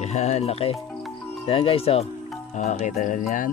Yan, laki. Yan guys, oh. Oh, kita nyo yan.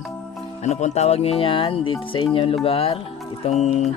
Ano pong tawag nyo yan dito sa inyong lugar? Itong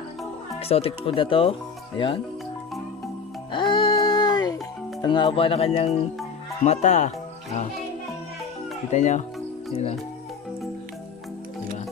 exotic food na to. Ayan. Ay! Ang haba na kanyang mata. Ah. Kita nyo? Yun. Diba?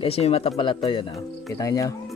Guys, may mata pala to yun ah. Kita nyo?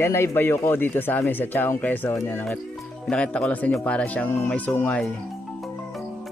Yan ay bayo ko dito sa amin sa Chaong Quezon. Yan, nakit, pinakita ko lang sa inyo para siyang may sungay.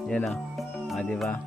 Yan ah. Ah, di ba?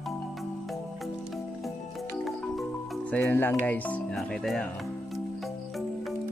So yun lang guys. Nakita niya oh.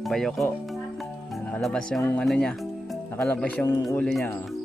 Bayo ko. Nakalabas yung ano niya. Nakalabas yung ulo niya oh.